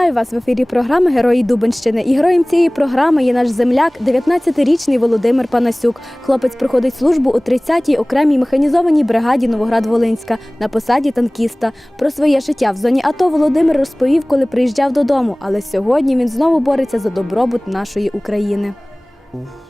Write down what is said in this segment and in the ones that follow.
Вітаю вас в ефірі програми Герої Дубенщини. І героєм цієї програми є наш земляк, 19-річний Володимир Панасюк. Хлопець проходить службу у 30-й окремій механізованій бригаді Новоград-Волинська на посаді танкіста. Про своє життя в зоні АТО Володимир розповів, коли приїжджав додому. Але сьогодні він знову бореться за добробут нашої України.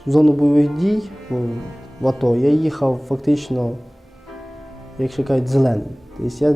в зону бойових дій в АТО я їхав фактично, якщо кажуть, зеленим. Тобто я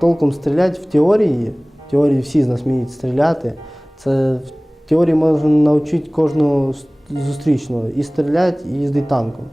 толком стріляти в теорії, теорії всі з нас вміють стріляти. Це в теорії можна навчити кожного зустрічного і стріляти, і їздити танком.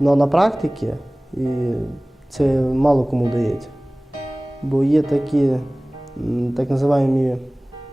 Але на практиці це мало кому дається. Бо є такі так називаємо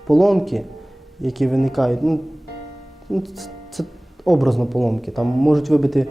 поломки, які виникають. Ну, ну, це образно поломки. Там можуть вибити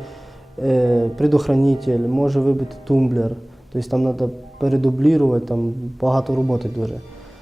е, предохранитель, може вибити тумблер. Тобто там треба передублірувати, там багато роботи дуже.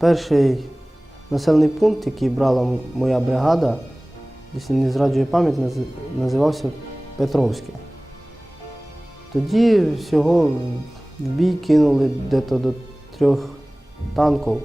Перший населений пункт, який брала моя бригада, якщо не зраджує пам'ять, називався Петровське. Тоді всього в бій кинули десь до трьох танків.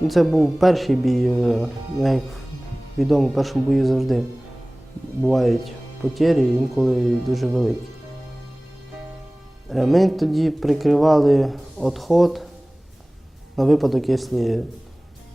Ну, це був перший бій, е, ну, як відомо, в першому бою завжди бувають потері, інколи дуже великі. Е, Ми тоді прикривали відход на випадок, якщо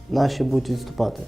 наші будуть відступати.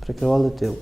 Прикривали тил.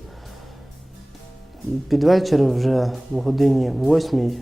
Під вечір вже в годині 8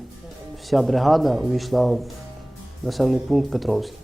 вся бригада увійшла в населений пункт Петровський.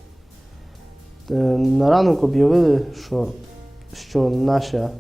Е, На ранок об'явили, що, що наша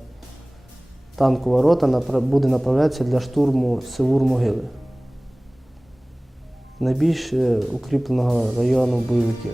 танкова рота буде направлятися для штурму Севур-Могили, найбільш е, укріпленого району бойовиків.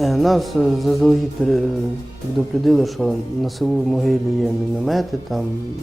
Е, Нас е, заздалегідь пере- предупредили, що на Севур-Могилі є міномети, там е,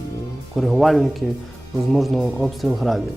коригувальники, можливо, обстріл градів.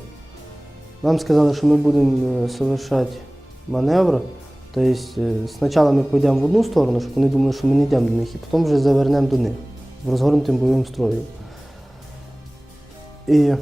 Нам сказали, що ми будемо е, совершати маневр. Тобто е, спочатку ми пойдемо в одну сторону, щоб вони думали, що ми не йдемо до них, і потім вже завернемо до них в розгорнутим бойовим строю. І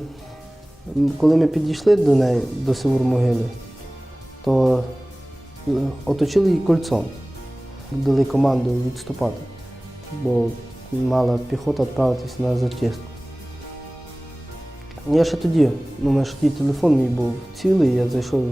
коли ми підійшли до неї, до Севур-Могили, то е, оточили її кольцом, дали команду відступати, бо мала піхота відправитися на зачистку. Я ще тоді, ну, мене тоді телефон мій був цілий, я зайшов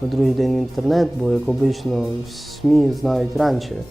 на другий день в інтернет, бо, як обично, в СМІ знають раніше,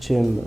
чим,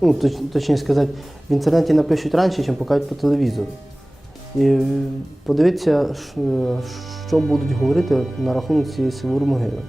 ну, точ, точніше сказати, в інтернеті напишуть раніше, чим покажуть по телевізору. І подивитися, що будуть говорити на рахунок цієї Сивур могили.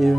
І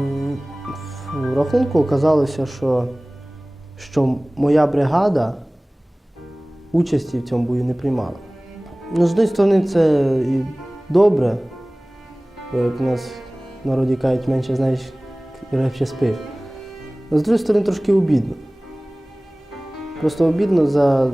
в рахунку оказалося, що, що моя бригада участі в цьому бою не приймала. Ну, з однієї сторони, це і добре, бо як у нас в народі кажуть, менше знаєш, легше спиш. А з іншої сторони, трошки обідно. Просто обідно за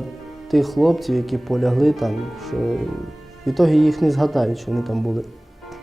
тих хлопців, які полягли там, що в ітогі їх не згадають, що вони там були.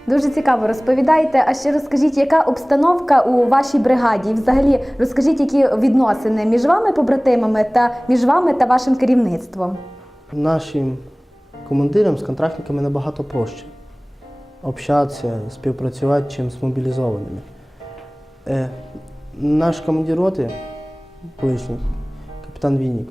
Дуже цікаво розповідаєте. А ще розкажіть, яка обстановка у вашій бригаді? І взагалі розкажіть, які відносини між вами, побратимами, та між вами та вашим керівництвом. Нашим командирам з контрактниками набагато проще общатися, співпрацювати, чим з мобілізованими. Е, наш командир роти, колишній, капітан Вінник,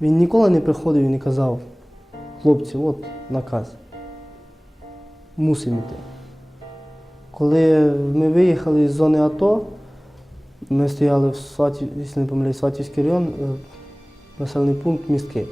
він ніколи не приходив і не казав, хлопці, от наказ. Мусимо йти. Коли ми виїхали з зони АТО, ми стояли в Сваті, якщо не помиляюсь, Сватівський район, е, населений пункт містки.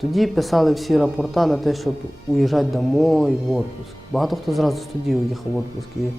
Тоді писали всі рапорта на те, щоб уїжджати домой в відпуск. Багато хто зразу тоді уїхав в відпуск. І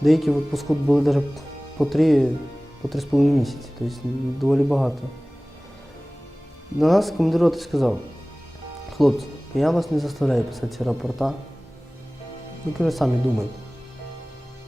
деякі в відпуску були навіть по три, по з половиною місяці, тобто доволі багато. До нас командир сказав, хлопці, я вас не заставляю писати ці рапорта. Ви самі думайте.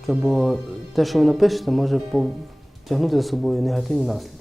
Бо те, що ви напишете, може потягнути за собою негативні наслідки.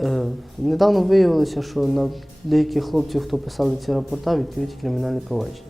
Е, недавно виявилося, що на деяких хлопців, хто писали ці рапорта, відкриті кримінальні провадження.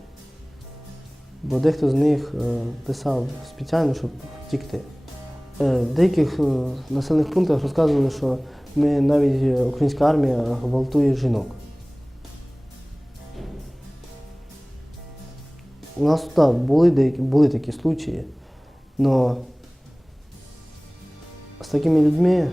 Бо дехто з них е, писав спеціально, щоб втікти. Е, в деяких е, населених пунктах розказували, що ми навіть е, українська армія гвалтує жінок. У нас так, були, деякі, були такі случаї, але з такими людьми е,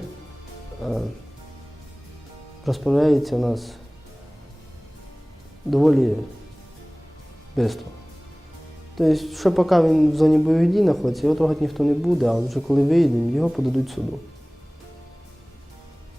розправляється у нас доволі швидко. Тобто, що поки він в зоні бойових дій знаходиться, його трогати ніхто не буде, а вже коли вийде, його подадуть суду.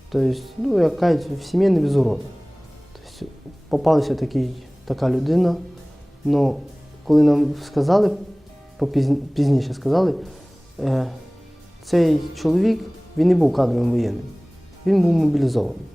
Тобто, ну, як кажуть, в сім'ї не без урода. Тобто, попалася такий, така людина, але коли нам сказали, пізніше сказали, е, цей чоловік він не був кадровим воєнним, він був мобілізований.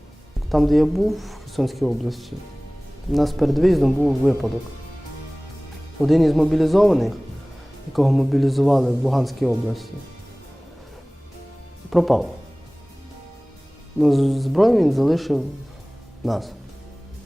Там, де я був, в Херсонській області, у нас перед виїздом був випадок. Один із мобілізованих, якого мобілізували в Луганській області, пропав. Ну, зброю він залишив нас.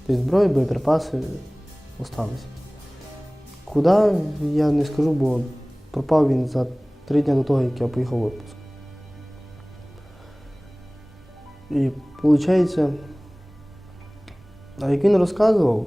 Тобто зброю, боєприпаси залишилися. Куди, я не скажу, бо пропав він за три дні до того, як я поїхав в відпуск. І виходить, а як він розказував,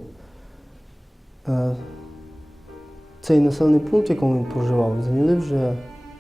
е, цей населений пункт, в якому він проживав, зайняли вже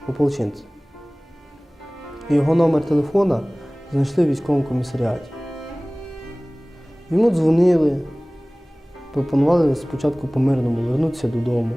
ополченці. Його номер телефона знайшли в військовому комісаріаті. Йому дзвонили, пропонували спочатку по-мирному вернутися додому,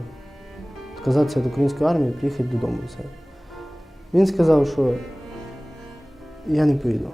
сказатися до української армії, приїхати додому. Він сказав, що я не поїду.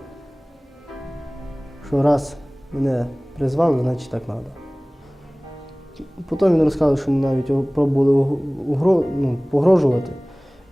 Що раз мене призвали, значить так треба. Потім він розказав, що навіть пробували угро- ну, погрожувати.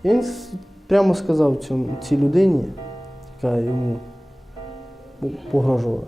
І він прямо сказав цій людині, яка йому погрожувала,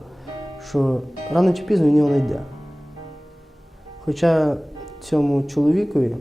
що рано чи пізно він його знайде. Хоча цьому чоловікові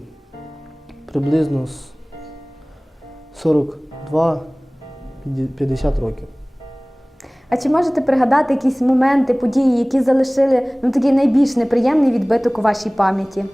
приблизно с- 42-50 років. А чи можете пригадати якісь моменти, події, які залишили ну, такий найбільш неприємний відбиток у вашій пам'яті?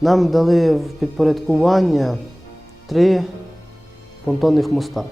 Нам дали в підпорядкування три понтонних моста.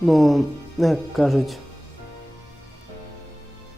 Ну, як кажуть,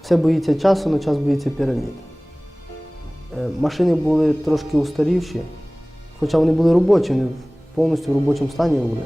все боїться часу, але час боїться пірамід. Е, Машини були трошки устарівші, хоча вони були робочі, вони повністю в робочому стані були.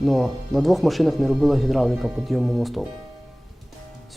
Але на двох машинах не робила гідравліка підйому мостов.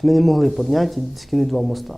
Ми не могли підняти і скинути два моста.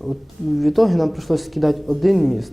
От в ітогі нам прийшлося скидати один міст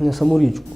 на саму річку.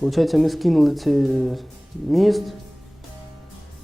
Получається, ми скинули цей міст.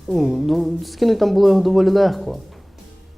Ну, ну, скинути там було його доволі легко.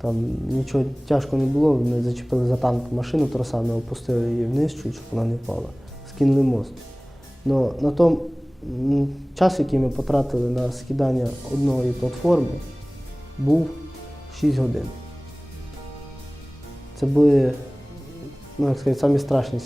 Там нічого тяжко не було, ми зачепили за танк машину тросами, опустили її вниз, чуть, щоб вона не впала. Скинули мост. Но на тому м, час, який ми потратили на скидання одної платформи, був 6 годин. Це були, ну як сказати, самі страшні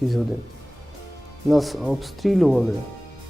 6 годин. Нас обстрілювали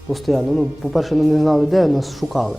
постійно. Ну, по-перше, ми не знали де, нас шукали.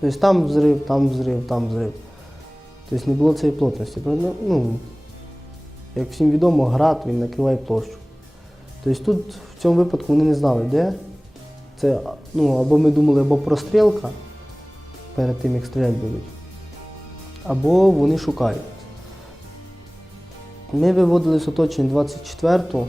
Тобто там взрив, там взрив, там взрив. Тобто не було цієї плотності. Ну, як всім відомо, град він накриває площу. Тобто тут в цьому випадку вони не знали, де. Це ну, або ми думали, або прострілка перед тим, як стріляти будуть, або вони шукають. Ми виводили з оточення 24-ту,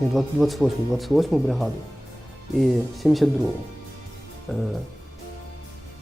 ні, 28-му, 28-му бригаду і 72-му е,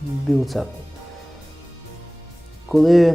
Білу церкву. Коли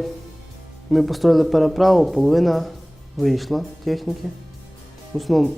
ми построїли переправу, половина вийшла техніки. В основному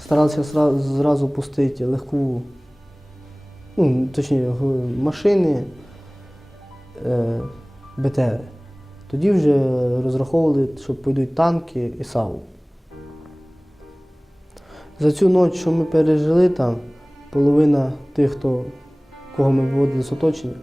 старалися зразу пустити легку, ну, точніше, машини, е, БТР. Тоді вже розраховували, що пойдуть танки і САУ. За цю ніч, що ми пережили там, половина тих, хто, кого ми виводили з оточення,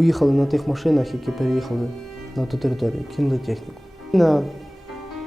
уїхали на тих машинах, які переїхали на ту територію, кинули техніку. На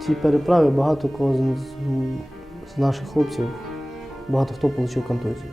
цій переправі багато кого з, наших хлопців, багато хто отримав контузію.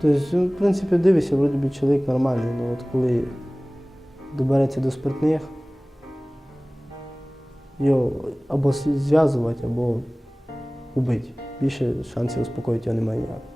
Тобто, ну, в принципі, дивишся, вроді би чоловік нормальний, але от коли добереться до спиртних, його або зв'язувати, або убити. Більше шансів успокоїти його немає ніяк.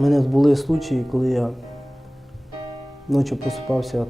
У мене були случаї, коли я ночі просипався від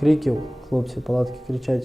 криків, хлопці палатки кричать,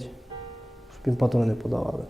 щоб їм патрони подавали.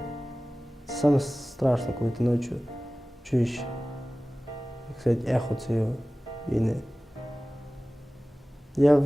саме страшно, коли ти ночі чуєш, як сказати, ехо цієї війни. Я,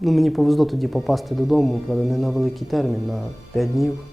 ну, мені повезло тоді попасти додому, правда, не на великий термін, на 5 днів.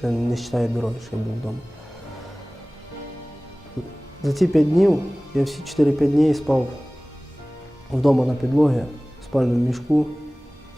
Це не вважає дороги, що я був вдома. За ці 5 днів я всі 4-5 днів спав вдома на підлогі, в спальному мішку,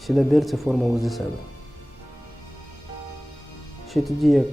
сіда берці, форма возле себе. Ще тоді, як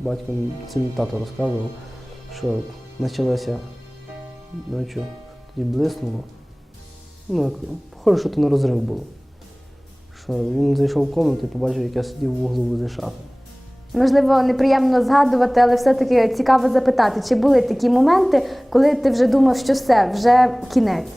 батько, м- це мій тато розказував, що почалося ночі, тоді блиснуло. Ну, похоже, що то на розрив було. Що він зайшов в кімнату і побачив, як я сидів в углу возле шафи. Можливо, неприємно згадувати, але все-таки цікаво запитати, чи були такі моменти, коли ти вже думав, що все, вже кінець.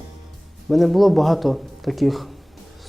У мене було багато таких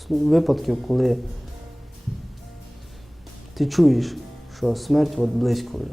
випадків, коли ти чуєш, що смерть от близько вже.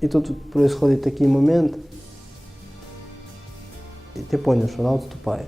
І тут відбувається такий момент, і ти зрозумів, що вона відступає.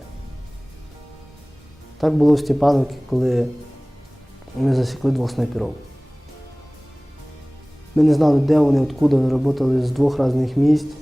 Так було в Степановці, коли ми засікли двох снайперів. Ми не знали, де вони, откуда вони працювали з двох різних місць.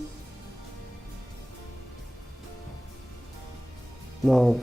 Но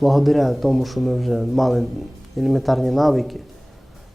благодаря тому, що ми вже мали елементарні навики,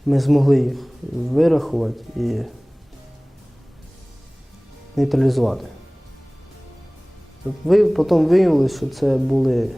ми змогли їх вирахувати і нейтралізувати. Потім виявилось, що це були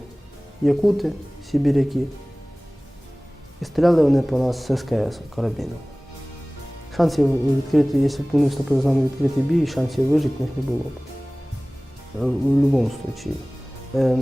якути, сибіряки, і стріляли вони по нас з СКС карабіном. Шансів відкрити, якщо б вони вступили з нами в відкритий бій, шансів вижити в них не було б. Е, В будь-якому випадку. Е,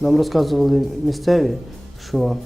Нам розказували місцеві, що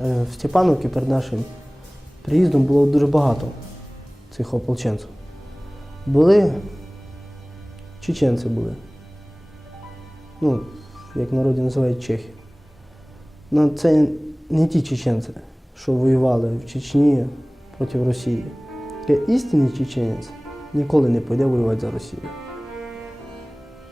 е, в Степановці перед нашим приїздом було дуже багато цих ополченців. Були чеченці були. Ну, як в народі називають чехи. Ну, це не ті чеченці, що воювали в Чечні проти Росії. Істинний чеченець ніколи не піде воювати за Росію.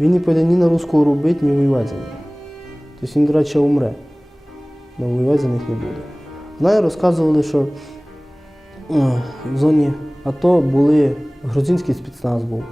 Він не піде ні на русську робити, ні воювати за них. Тобто він радше умре, але воювати за них не буде. Знаю, розказували, що е, в зоні АТО були грузинський спецназ був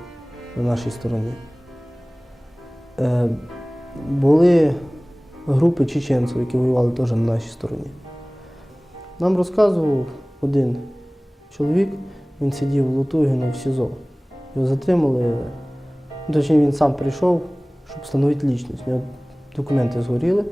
на нашій стороні. Е, Були групи чеченців, які воювали теж на нашій стороні. Нам розказував один чоловік, він сидів в Лутугіно в СІЗО. Його затримали Ну, Точніше, він сам прийшов, щоб встановити лічність. У нього документи згоріли.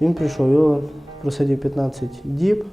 Він прийшов, його просидів 15 діб,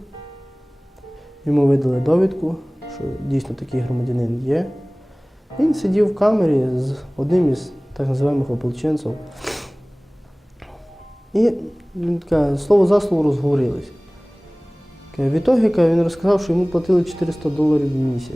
йому видали довідку, що дійсно такий громадянин є. Він сидів в камері з одним із так називаємих ополченців. І він каже, слово за слово розговорились. Каже, В ітогі каже, він розказав, що йому платили 400 доларів в місяць.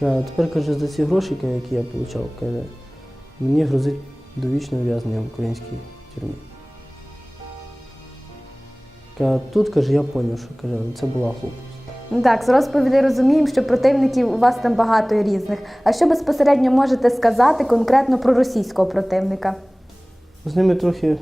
Каже, тепер каже, за ці гроші, які я отримав, каже, мені грозить довічне ув'язнення в українській тюрмі. Каже, тут каже, я зрозумів, що каже, це була глупость. Ну Так, з розповідей розуміємо, що противників у вас там багато і різних. А що безпосередньо можете сказати конкретно про російського противника? З ними трохи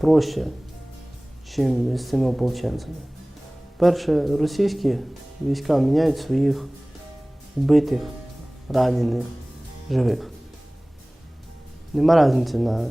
проще, ніж з цими ополченцями. Перше, російські війська міняють своїх вбитих, ранених, живих. Нема різниці на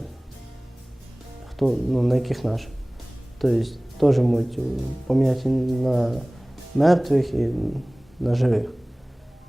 хто, ну, на яких наших. Тобто теж можуть поміняти на мертвих і на живих.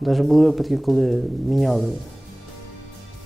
Навіть були випадки, коли міняли,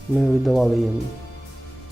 ми віддавали їм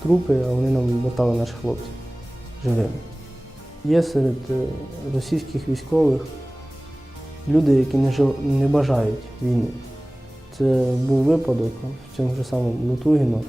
трупи, а вони нам вертали наших хлопців живими. Є серед е, російських військових люди, які не, жел- не бажають війни. Це був випадок в цьому ж самому Лутугіно.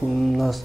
У нас,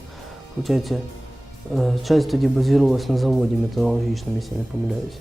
виходить, е, часть тоді базувалась на заводі металургічному, якщо не помиляюся.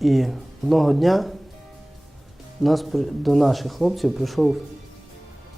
І одного дня нас, до наших хлопців прийшов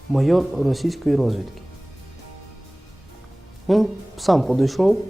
майор російської розвідки. Він сам підійшов,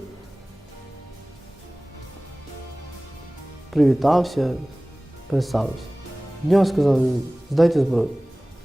привітався, представився. В нього сказали, здайте зброю.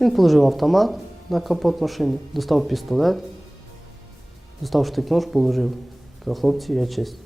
Він положив автомат на капот машини, достав пістолет достав штик нож, положив. Хлопці, я чист.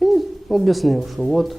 Він об'яснив, що от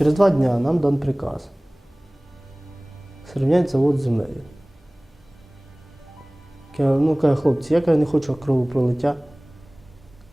через два дня нам дан приказ. Срівняти завод з землею. Ну, каже, хлопці, я не хочу кровопролиття.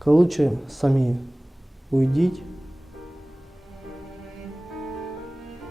Лучше самі уйдіть.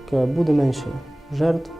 Каже, буде менше жертв.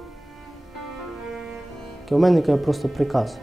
У мене каже, просто приказ.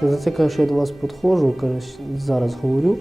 Каже, за це каже, що я до вас підходжу, каже, зараз говорю,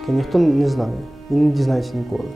каже, ніхто не знає і не дізнається ніколи.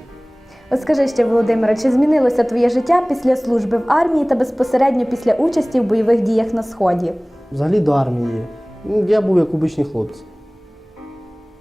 Скажи ще, Володимире, чи змінилося твоє життя після служби в армії та безпосередньо після участі в бойових діях на сході? Взагалі до армії. Ну, я був як обичні хлопці.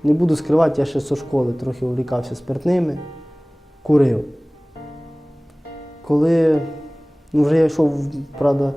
Не буду скривати, я ще зі школи трохи увлікався спиртними, курив. Коли ну, вже я йшов, правда,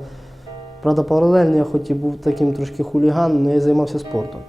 правда, паралельно, я хоч і був таким трошки хуліганом, але я займався спортом.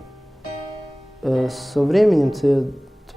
Е, з временем, це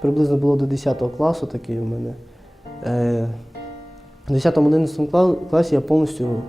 приблизно було до 10 класу такий у мене. Е, в 10-11 класі я повністю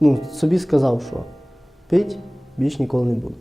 ну, собі сказав, що пить більш ніколи не буду.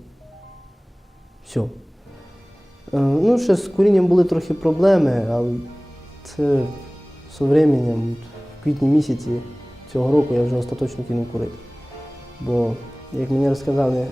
Все. Ну, ще з курінням були трохи проблеми, але це з временем, в квітні місяці цього року я вже остаточно кинув курити. Бо, як мені розказали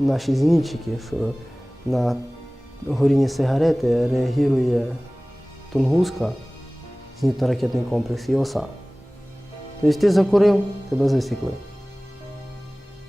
наші зенітчики, що на горіння сигарети реагує тунгуска, зенітно-ракетний комплекс і оса. Тобто ти закурив, тебе засікли.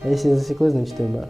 А якщо не засікли, значить ти вмер.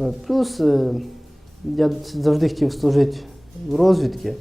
Е, Плюс е, я завжди хотів служити в розвідці.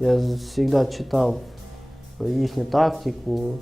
Я завжди читав їхню тактику,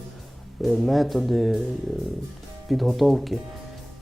е, методи підготовки.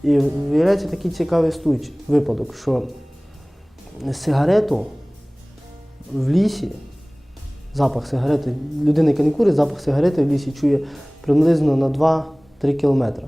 І виявляється такий цікавий случ- випадок, що сигарету в лісі, запах сигарети, людина, яка не курить, запах сигарети в лісі чує приблизно на 2-3 кілометри.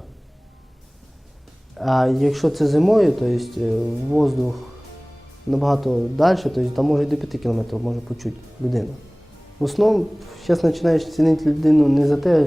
А якщо це зимою, то есть, е, воздух набагато далі, то там може і до 5 кілометрів може почути людина. В основному зараз починаєш цінити людину не за те,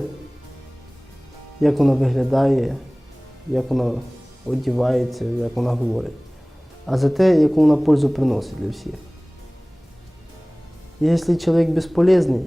як вона виглядає, як вона одівається, як вона говорить, а за те, яку вона пользу приносить для всіх. Якщо чоловік безполезний,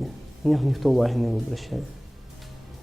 на нього ніхто уваги не обращає.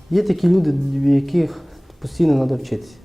Є такі люди, в яких постійно треба вчитися.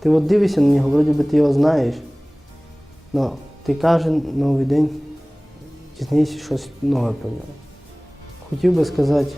Ти от дивишся на нього, вроді би ти його знаєш, але ти кожен новий день дізнаєшся щось нове про нього. Хотів би сказати,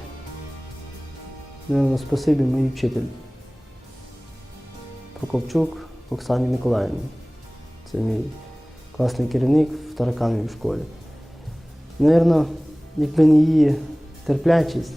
наверное, спасибі моїй вчитель Прокопчук Оксані Миколаївні. Це мій класний керівник в Таракановій школі. Наверно, якби не її терплячість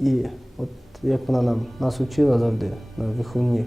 і от як вона нам, нас учила завжди на виховній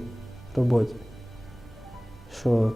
роботі, що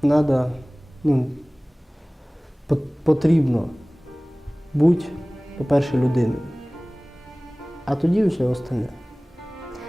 треба, ну, потрібно бути, по-перше, людиною, а тоді вже остальне.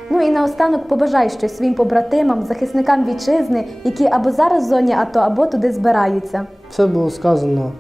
Ну і наостанок побажай щось своїм побратимам, захисникам вітчизни, які або зараз в зоні АТО, або туди збираються. Все було сказано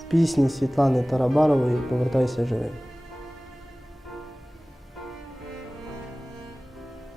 в пісні Світлани Тарабарової Повертайся живим.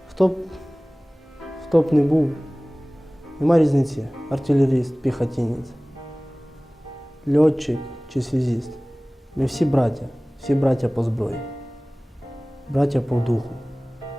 Хто б, хто б не був, нема різниці, артилеріст, піхотінець, льотчик чи связіст. Ми всі браття, всі браття по зброї, браття по духу,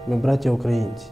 ми браття українці.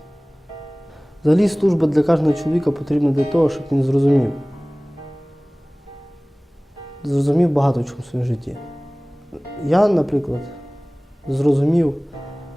Взагалі служба для кожного чоловіка потрібна для того, щоб він зрозумів. Зрозумів багато в чому в своєму житті. Я, наприклад, зрозумів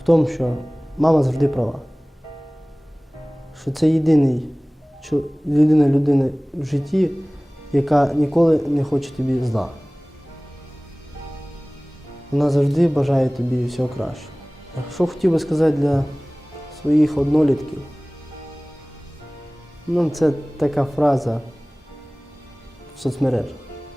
в тому, що мама завжди права. Що це єдиний, єдина людина в житті, яка ніколи не хоче тобі зла. Вона завжди бажає тобі всього кращого. Що хотів би сказати для своїх однолітків? Ну, це така фраза в соцмережах.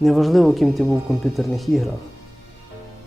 Неважливо, ким ти був в комп'ютерних іграх,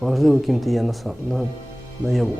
важливо, ким ти є на, на, наяву.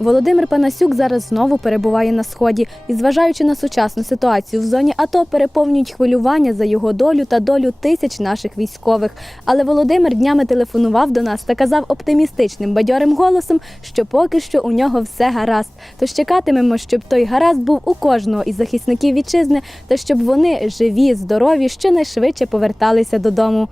Володимир Панасюк зараз знову перебуває на сході і, зважаючи на сучасну ситуацію в зоні АТО, переповнюють хвилювання за його долю та долю тисяч наших військових. Але Володимир днями телефонував до нас та казав оптимістичним бадьорим голосом, що поки що у нього все гаразд. Тож чекатимемо, щоб той гаразд був у кожного із захисників вітчизни, та щоб вони живі, здорові, щонайшвидше поверталися додому.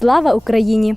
Слава Україні!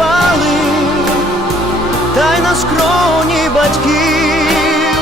упали, та й на скроні батьків.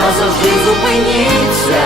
Назавжди зупиніться,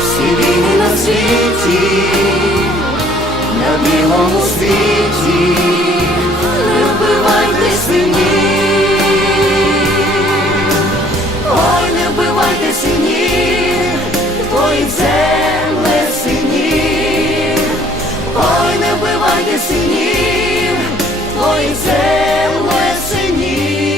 всі війни на світі, на білому світі,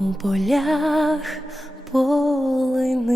у полях полини.